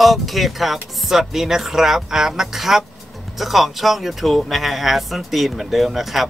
โอเคครับ สวัสดีนะครับ อาร์ตนะครับ เจ้าของช่อง YouTube นะฮะ อาร์ตส้นตีนเหมือนเดิมนะครับ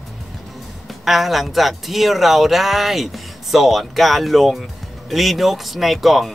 อาหลังจากที่เราได้สอนการลง Linux ในกล่อง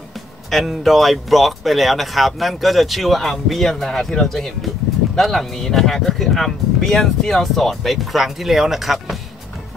Android Block ไปแล้วนะครับ นั่นก็จะชื่อว่า Ambient นะฮะที่เราจะเห็นอยู่ด้านหลังนี้นะฮะ ก็คือ Ambient ที่เราสอนไปครั้งที่แล้วนะครับ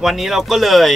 วันนี้เราก็เลย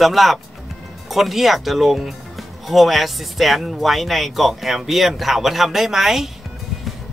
สำหรับคนที่อยากจะลง Home Assistant ไว้ในกล่อง Ambient ถามว่าทำได้ไหม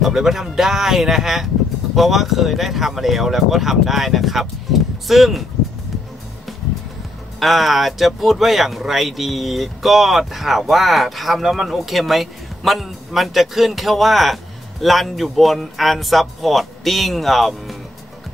ตอบเลยว่าทำได้นะฮะ เพราะว่าเคยได้ทำมาแล้วแล้วก็ทำได้นะครับ ซึ่งอาจะพูดว่าอย่างไรดี ก็ถามว่าทำแล้วมันโอเคไหมมันมันจะขึ้นแค่ว่ารันอยู่บน unsupporting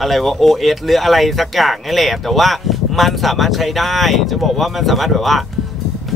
อะไรว่า OS หรืออะไรสักอย่างนี่แหละ แต่ว่ามันสามารถใช้ได้ จะบอกว่ามันสามารถแบบว่า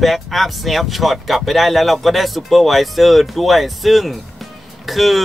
Backup Snapshot กลับไปได้แล้วเราก็ได้ Supervisor ด้วย ซึ่งคือ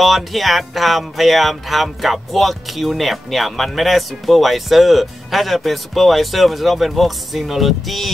ตอนที่อาร์ตทำพยายามทำกับพวก QNAP เนี่ย มันไม่ได้ Supervisor ถ้าจะเป็น Supervisor มันจะต้องเป็นพวก Synology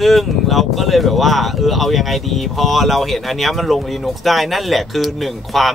ซึ่งเราก็เลยแบบว่า เออ เอายังไงดีพอเราเห็นอันนี้มันลง Linux ได้นั่นแหละคือหนึ่งความ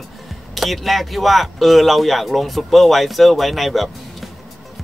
คิดแรกที่ว่า เออ เราอยากลง Supervisor ไว้ในแบบ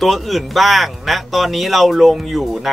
ตัวอื่นบ้างนะ ตอนนี้เราลงอยู่ใน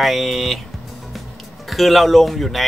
คือเราลงอยู่ใน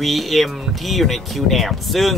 VM ที่อยู่ใน QNAP ซึ่ง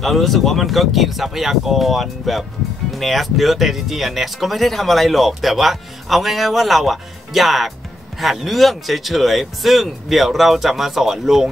เรารู้สึกว่ามันก็กินทรัพยากรแบบ NAS เยอะแต่จริงๆอะ NAS ก็ไม่ได้ทำอะไรหรอก แต่ว่าเอาง่ายๆว่าเราอะอยากหาเรื่องเฉยๆ ซึ่งเดี๋ยวเราจะมาสอนลง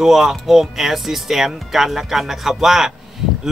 ตัว Home Assistant กันละกันนะครับว่า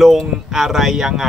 ลงอะไรยังไง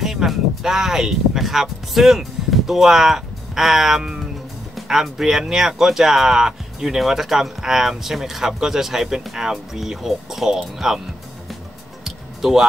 ให้มันได้นะครับ ซึ่งตัว ARM ARM b r i a n เนี่ยก็จะอยู่ในวัตกรรม ARM ใช่ไหมครับ ก็จะใช้เป็น ARM v6 ของอตัว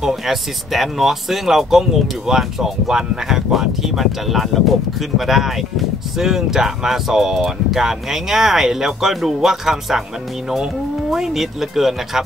Home Assistant เนาะซึ่งเราก็งมอยู่ประมาณ2วันนะฮะกว่าที่มันจะรันระบบขึ้นมาได้ ซึ่งจะมาสอนการง่ายๆ แล้วก็ดูว่าคำสั่งมันมีน้อยนิดเหลือเกินนะครับ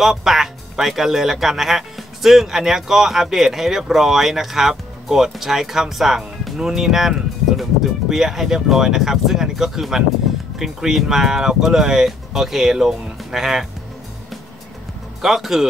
ก็ไปไปกันเลยแล้วกันนะฮะ ซึ่งอันนี้ก็อัปเดตให้เรียบร้อยนะครับ กดใช้คำสั่งนู่นนี่นั่น สนุมตึมเปี้ยให้เรียบร้อยนะครับ ซึ่งอันนี้ก็คือมันกรีนกรีนมาเราก็เลยโอเคลงนะฮะ ก็คือ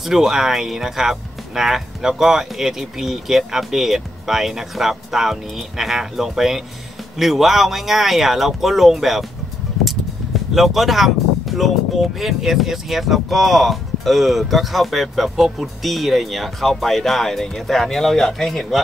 sudo i นะครับนะแล้วก็ atp get update ไปนะครับ ตามนี้นะฮะ ลงไปหรือว่าเอาง่ายๆอะเราก็ลงแบบ เราก็ทำลง open ssh แล้วก็ เออ ก็เข้าไปแบบพวกพุตตี้อะไรเงี้ยเข้าไปได้อะไรเงี้ยแต่อันนี้เราอยากให้เห็นว่า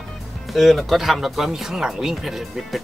เออแล้วก็ทำแล้วก็มีข้างหลังวิ่งเ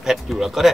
พดๆอยู่แล้วก็ได้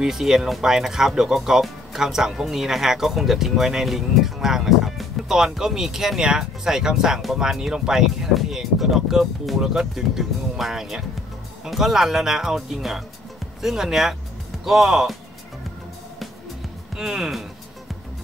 VCN ลงไปนะครับ เดี๋ยวก็ก๊อปคำสั่งพวกนี้นะฮะ ก็คงจะทิ้งไว้ในลิงก์ข้างล่างนะครับตอนก็มีแค่เนี้ย ใส่คำสั่งประมาณนี้ลงไปแค่นั้นเอง ก็ docker ปูแล้วก็ดึงๆลงมาอย่างเงี้ย มันก็รันแล้วนะ เอาจริงอะ ซึ่งอันเนี้ยก็ อืม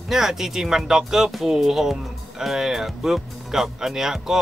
เนี่ยจริง ๆ มัน docker ปู home อะไรเนี่ยปุ๊บกับอันเนี้ยก็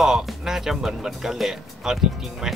น่าจะเหมือนเหมือนกันแหละ เอาจริงๆไหม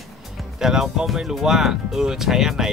แต่เราก็ไม่รู้ว่าเออใช้อันไหน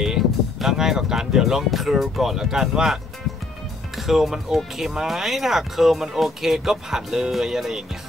แล้วง่ายกว่ากันเดี๋ยวลองเคิร์ก่อนแล้วกันว่าเคิร์มันโอเคไหมถ้าเคิร์มันโอเคก็ผ่านเลยอะไรอย่างเงี้ย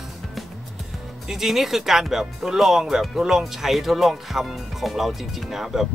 จริงๆนี่คือการแบบทดลองแบบทดลองใช้ทดลองทำของเราจริง ๆ นะแบบ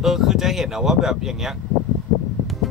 เออคือจะเห็นนะว่าแบบอย่างเงี้ย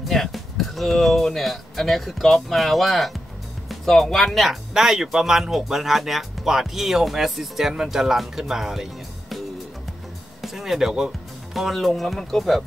เนี่ยเคิร์เนี่ย อันนี้คือกอปมาว่าสองวันเนี่ย ได้อยู่ประมาณ6บรรทัดเนี้ย กว่าที่ Home Assistant มันจะรันขึ้นมาอะไรอย่างเงี้ย ซึ่งเนี่ยเดี๋ยวก็พอมันลงแล้วมันก็แบบ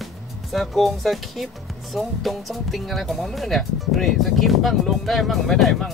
สะโกงสะคริปต์ทรงตรงทรงติงอะไรของมันด้วยเนี่ยดูดิสคริปบ้างลงได้บ้างไม่ได้บ้าง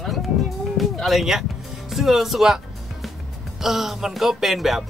อะไรเงี้ย ซึ่งเรารู้สึกว่าเออมันก็เป็นแบบ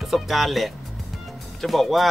ประสบการณ์แหละ จะบอกว่า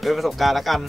เป็นประสบการณ์ละกัน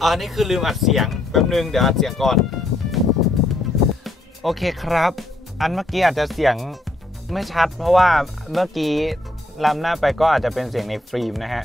อันนี้คือลืมอัดเสียงแป๊บนึงเดี๋ยวอัดเสียงก่อน โอเคครับ อันเมื่อกี้อาจจะเสียง ไม่ชัด เพราะว่าเมื่อกี้ลำหน้าไปก็อาจจะเป็นเสียงในฟิล์มนะฮะ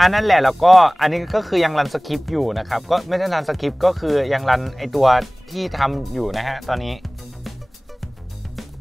อันนั้นแหละแล้วก็อันนี้ก็คือยังรันสคริปต์อยู่นะครับ ก็ไม่ได้รันสคริปต์ก็คือยังรันไอตัวที่ทำอยู่นะฮะตอนนี้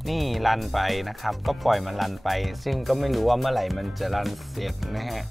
นี่รันไปนะครับ ก็ปล่อยมันรันไป ซึ่งก็ไม่รู้ว่าเมื่อไหร่มันจะรันเสร็จนะฮะ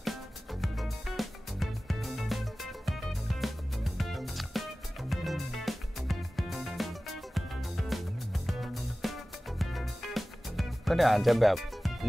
ก็เดี๋ยวอาจจะแบบ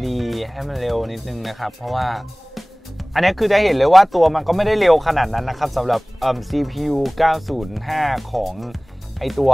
รีให้มันเร็วนิดนึงนะครับ เพราะว่า อันนี้คือจะเห็นเลยว่าตัวมันก็ไม่ได้เร็วขนาดนั้นนะครับสำหรับ CPU 905 ของไอตัว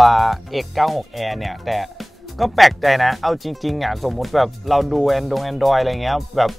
X96 Air เนี่ย แต่ก็แปลกใจนะ เอาจริงๆอะสมมุติแบบเราดู Android Android อะไรเงี้ยแบบ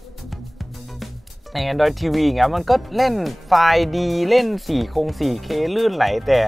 ใน Android TV เงี้ยมันก็เล่นไฟล์ดีเล่น 4 คง 4K ลื่นไหลแต่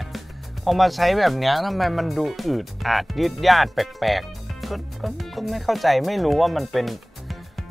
พอมาใช้แบบเนี้ยทำไมมันดูอืดอาดยืดยาดแปลกๆ ก็ก็ก็ไม่เข้าใจไม่รู้ว่ามันเป็น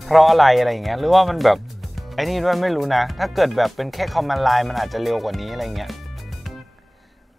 เพราะอะไรอะไรเงี้ยหรือว่ามันแบบไอ้นี่ด้วยไม่รู้นะ ถ้าเกิดแบบเป็นแค่ command line มันอาจจะเร็วกว่านี้อะไรเงี้ย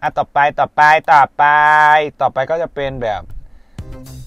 อะต่อไปต่อไปต่อไปต่อไปก็จะเป็นแบบ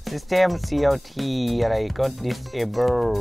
systemctl อะไรก็ disable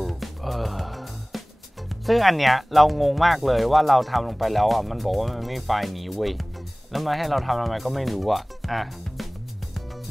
เออซึ่งอันเนี้ยเรางงมากเลยว่าเราทำลงไปแล้วอะมันบอกว่ามันไม่มีไฟล์นี้เว้ยแล้วมาให้เราทำทำไมก็ไม่รู้อะอะ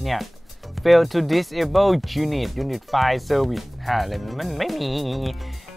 เนี่ย fail to disable unit unit file service ฮะเลยมันไม่มี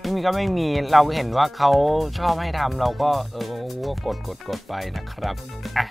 ไม่มีก็ไม่มีเราเห็นว่าเขาชอบให้ทำเราก็เออกดกดกดไปนะครับอะ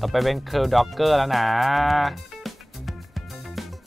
ต่อไปเป็น curl docker แล้วนะ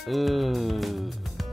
เออ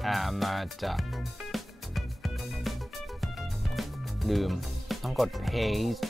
อ่ามาจะลืมต้องกด paste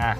อะ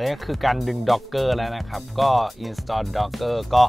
อันนี้คือการดึง docker แล้วนะครับ ก็ install docker ก็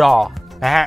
รอนะฮะ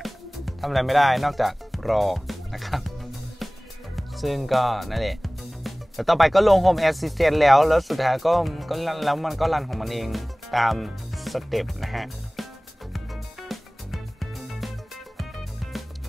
ทำอะไรไม่ได้นอกจากรอนะครับ ซึ่งก็นั่นแหละแต่ต่อไปก็ลง Home Assistant แล้ว แล้วสุดท้ายก็ก็แล้วมันก็รันของมันเองตามสเต็ปนะฮะ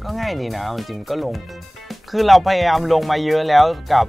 ก็ง่ายดีนะจริงก็ลง คือเราพยายามลงมาเยอะแล้วกับ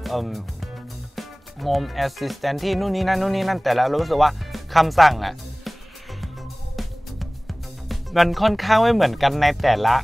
Home Assistant ที่นู่นนี่นั่นนู่นนี่นั่นแต่แล้วรู้สึกว่าคำสั่งอะ่ะมันค่อนข้างไม่เหมือนกันในแต่ละ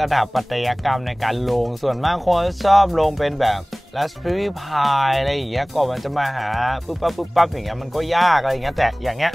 ระดับปัตยกรรมในการลงส่วนมากคนชอบลงเป็นแบบ Raspberry Pi อะไรอย่างเงี้ยก่อนมันจะมาหาปุ๊บปั๊บปุ๊บปั๊บอย่างเงี้ยมันก็ยากอะไรอย่างเงี้ยแต่อย่างเงี้ย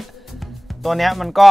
ตัวเนี้ยมันก็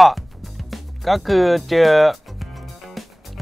ก็คือเจอ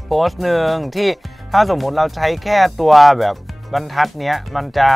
โพสต์หนึ่งที่ถ้าสมมุติเราใช้แค่ตัวแบบบรรทัดเนี้ยมันจะ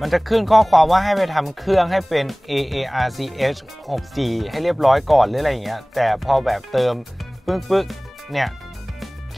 มันจะขึ้นข้อความว่าให้ไปทำเครื่องให้เป็น AARCH 64ให้เรียบร้อยก่อนหรืออะไรอย่างเงี้ย แต่พอแบบเติมปึ๊กปึ๊กเนี่ย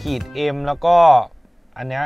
ขีด M แล้วก็อันเนี้ย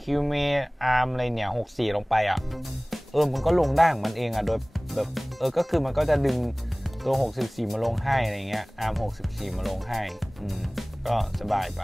คิวเมอาร์มอะไรเนี่ย 64 ลงไปอะ เออ มันก็ลงได้ของมันเองอะ โดยแบบเออ ก็คือมันก็จะดึงตัว 64 มาลงให้อะไรเงี้ยอาร์ม64 มาลงให้ อืม ก็สบายไป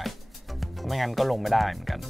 ไม่งั้นก็ลงไม่ได้เหมือนกัน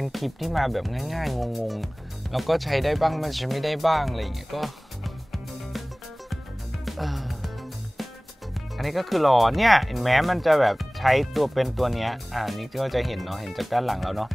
เป็นคลิปที่มาแบบง่ายๆ งงๆ แล้วก็ใช้ได้บ้างมันใช้ไม่ได้บ้างอะไรอย่างเงี้ยก็อันนี้ก็คือรอเนี่ยเห็นไหมมันจะแบบใช้ตัวเป็นตัวเนี้ยอ่านี่ก็จะเห็นเนาะเห็นจากด้านหลังแล้วเนาะ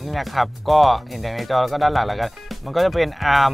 นี่นะครับก็เห็นจากในจอแล้วก็ด้านหลังแล้วกัน มันก็จะเป็น ARM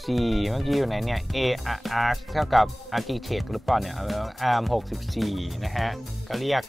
64 เมื่อกี้อยู่ไหนเนี่ย ARC เท่ากับ Architect หรือเปล่าเนี่ย ARM 64 นะฮะ ก็เรียก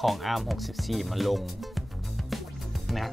ของ ARM 64 มาลง นะ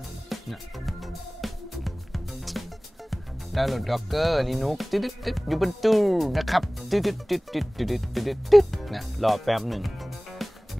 ดาวน์โหลด Docker Linux ตึ๊ดตึ๊ดอยู่บนตู้นะครับตึ๊ดตึ๊ดตึ๊ดตึ๊ดตึ๊ดตึ๊ดตึ๊ดนะรอแป๊บหนึ่ง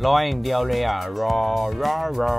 รออย่างเดียวเลยอะรอรอรอ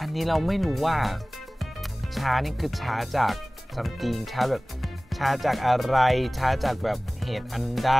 อันนี้เราไม่รู้ว่า ช้านี่คือช้าจากซัมติงช้าแบบช้าจากอะไร ช้าจากแบบเหตุอันใด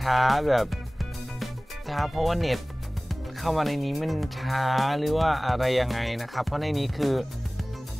ช้าแบบช้าเพราะว่าเน็ต เข้ามาในนี้มันช้าหรือว่าอะไรยังไงนะครับ เพราะในนี้คือ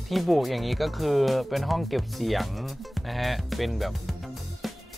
ที่บุกอย่างนี้ก็คือเป็นห้องเก็บเสียงนะฮะเป็นแบบ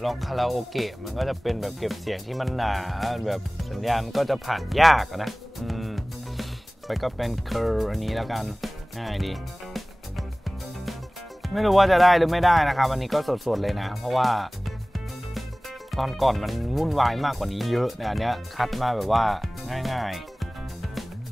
ห้องคาราโอเกะมันก็จะเป็นแบบเก็บเสียงที่มันหนาแบบสัญญาณก็จะผ่านยากนะอืมไปก็เป็น curl อันนี้แล้วกันง่ายดี ไม่รู้ว่าจะได้หรือไม่ได้นะครับ อันนี้ก็สดๆเลยนะ เพราะว่า ตอนก่อนมันวุ่นวายมากกว่านี้เยอะนี่ยอันเนี้ยคัดมาแบบว่าง่าย ๆ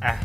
อะ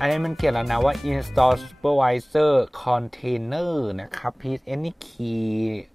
อันนี้มันเขียนแล้วนะว่า install supervisor container นะครับ please any key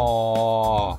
or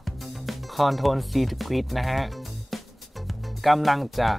control C to quit นะฮะกำลังจะ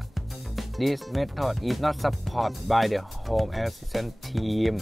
this method is not supported by the home assistant team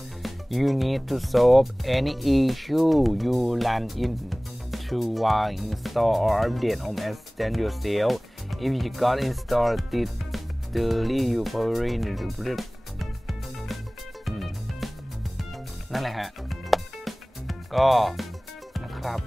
you need to solve any issue you run into while install or update home assistant yourself if you got installed it daily you probably need to นั่นแหละฮะ ก็นะครับ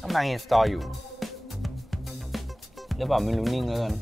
ทำไมำลัง install อยู่หรือเปล่าไม่รู้นิ่งเลยกัน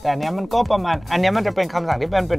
แต่อันเนี้ยมันก็ประมาณ อันเนี้ยมันจะเป็นคำสั่งที่เป็นเป็น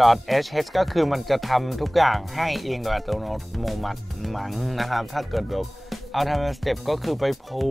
dot .sh ก็คือมันจะทำทุกอย่างให้เองโดยอัตโนมัติมั้งนะครับ ถ้าเกิดแบบเอาทำเป็นสเต็ปก็คือไปพู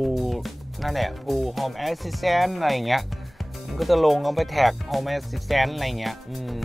นั่นแหละพู home assistant อะไรอย่างเงี้ย มันก็จะลงก็ไปแท็ก home assistant อะไรเงี้ย อืม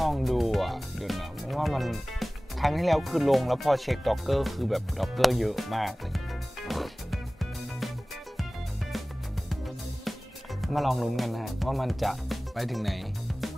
ลองดูอะเดี๋ยวนะเพราะว่ามันครั้งที่แล้วคือลงแล้วพอเช็ค docker คือแบบ docker เยอะมากเลย มาลองลุ้นกันนะฮะว่ามันจะไปถึงไหน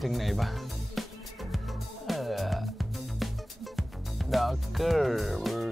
ถึงไหนบ้างเออ docker นิ่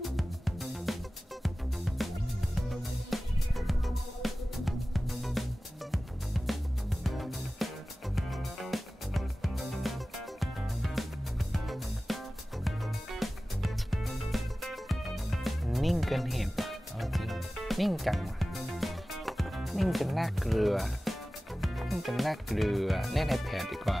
เกลือเล่น iPad ดีกว่า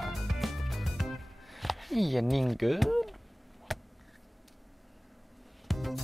อีอย่านิ่งเกิน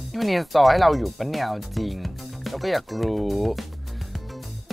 นี่มันอินสตอลให้เราอยู่ปะเนี่ยเอาจริง เราก็อยากรู้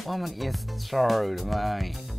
ว่ามันอินสตอลหรือไม่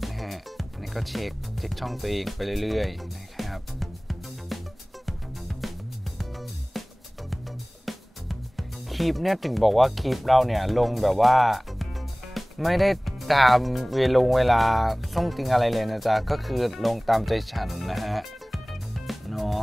นะฮะนี่ก็เช็คเช็คช่องตัวเองไปเรื่อยๆนะครับคลิปเนี่ยถึงบอกว่าคลิปเราเนี่ยลงแบบว่า ไม่ได้ ตามเวลงเวลาส่งติงอะไรเลยนะจ๊ะ ก็คือลงตามใจฉันนะฮะ เนาะ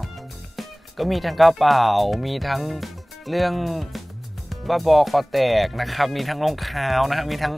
ก็มีทั้งกระเป๋า มีทั้งเรื่องบ้าบอคอแตกนะครับ มีทั้งรองเท้านะฮะ มีทั้ง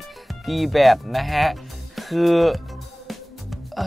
ตีแบตนะฮะ คือเอ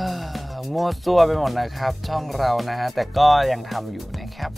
อมั่วซั่วไปหมดนะครับ ช่องเรานะฮะ แต่ก็ยังทำอยู่นะครับ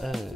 เออ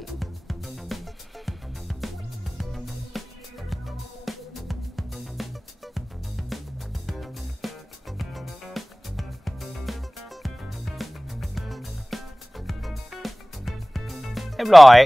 ร้อย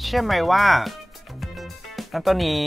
เชื่อไหมว่าน้ำตัวนี้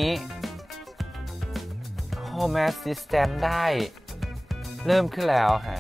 Home Assistant ได้ เริ่มขึ้นแล้วฮะ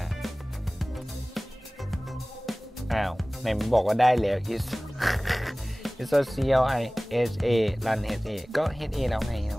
อ้าวไหนมันบอกว่าได้แล้ว is is c l i s a run h a ก็ h a แล้วไงแล้วไ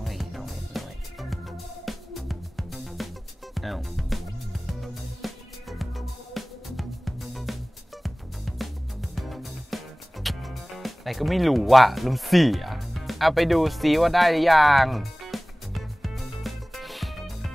ก็ไม่รู้อะลุมสี่อะเอาไปดูซิว่าได้หรือยัง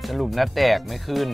สรุปหน้าแตกไม่ขึ้น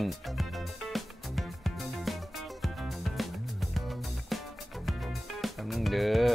แป๊บนึงเด้อ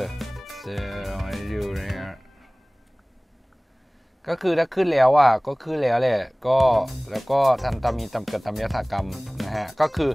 เซอร์ลองให้ดูนะครับก็คือถ้าขึ้นแล้วอะ ก็ขึ้นแล้วแหละ ก็ แล้วก็ทำตามมีตามเกิดตามยถากรรมนะฮะ ก็คือ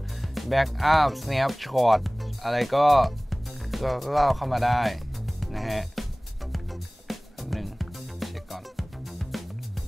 Backup Snapshot อะไรก็ ก็ก็เอาเข้ามาได้ นะฮะแป๊บหนึ่งเช็คก่อน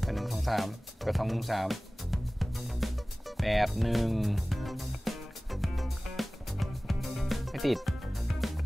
เปดหนึ่งสองสามกระสองหนึ่งสามแปดหนึ่งไม่ติด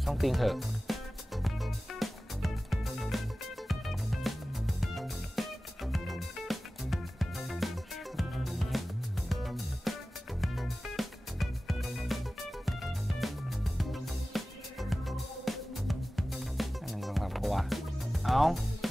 ช่องติงเถอะ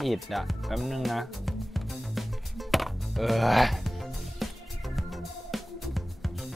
ผิดอะแป๊บนึงนะ เออ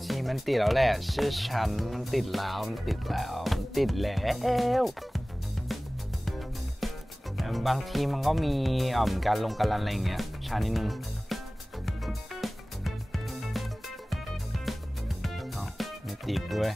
ชีมันติดแล้วแหละ ชื่อฉันมันติดแล้ว มันติดแล้ว มันติดแล้วบางทีมันก็มีอ่อมการลงการรันอะไรอย่างเงี้ยช้านิดนึงเอ้าไม่ติดด้วย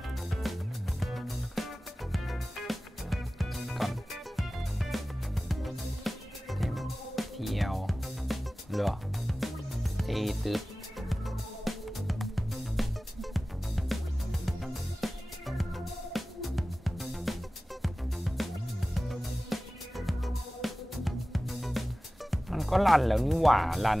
มันก็รันแล้วนี่หว่ารัน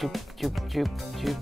จุบจุบจุบจุบ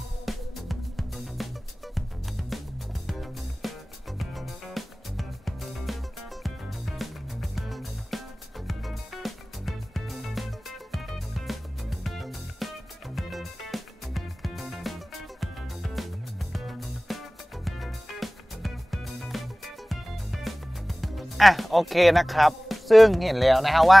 อะโอเคนะครับ ซึ่งเห็นแล้วนะฮะว่า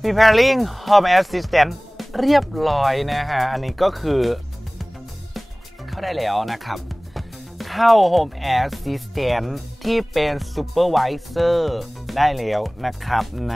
preparing home assistant เรียบร้อยนะฮะ อันนี้ก็คือ เข้าได้แล้วนะครับ เข้า Home Assistant ที่เป็น Supervisor ได้แล้วนะครับใน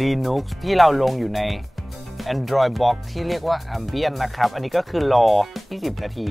Linux ที่เราลงอยู่ใน Android Box ที่เรียกว่า Ambient นะครับ อันนี้ก็คือรอ 20 นาที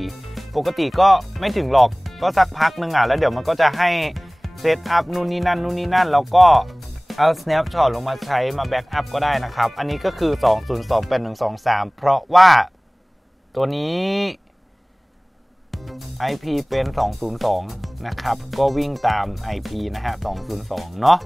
ปกติก็ไม่ถึงหรอกก็สักพักนึงอะ แล้วเดี๋ยวมันก็จะให้ setup นู่นนี่นั่นนู่นนี่นั่น แล้วก็เอา snapshot ลงมาใช้มา backup ก็ได้นะครับ อันนี้ก็คือ 20281123 เพราะว่าตัวนี้ IP เป็น 202 นะครับ ก็วิ่งตาม IP นะฮะ 202 เนาะ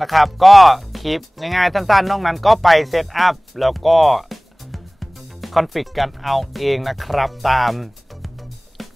นะครับ ก็คลิปง่ายๆสั้นๆ นอกนั้นก็ไป setupแล้วก็ config กันเอาเองนะครับตาม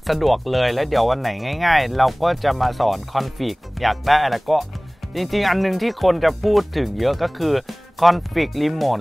สะดวกเลยแล้วเดี๋ยววันไหนง่าย ๆ เราก็จะมาสอน config อยากได้อะไรก็จริงๆ อันนึงที่คนจะพูดถึงเยอะก็คือ config remote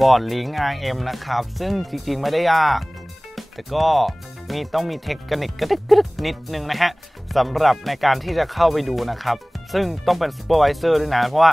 Broadlink RM นะครับ ซึ่งจริงๆ ไม่ได้ยาก แต่ก็มีต้องมีเทคนิคกระดึกกระดึกนิดนึงนะฮะสำหรับในการที่จะเข้าไปดูนะครับ ซึ่งต้องเป็น supervisor ด้วยนะ เพราะว่า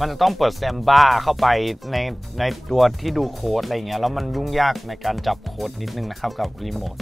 มันจะต้องเปิดแซมบ้าเข้าไปในในตัวที่ดูโค้ดอะไรเงี้ยแล้วมันยุ่งยากในการจับโค้ดนิดนึงนะครับกับรีโมท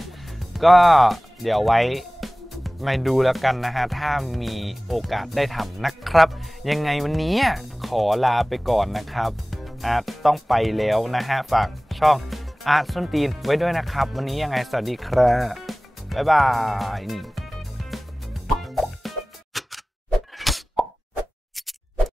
ก็เดี๋ยวไว้มาดูแล้วกันนะฮะ ถ้ามีโอกาสได้ทำนะครับ ยังไงวันนี้ขอลาไปก่อนนะครับอาต้องไปแล้วนะฮะ ฝากช่องอาร์ตส้นตีนไว้ด้วยนะครับ วันนี้ยังไงสวัสดีครับบ๊ายบายนี่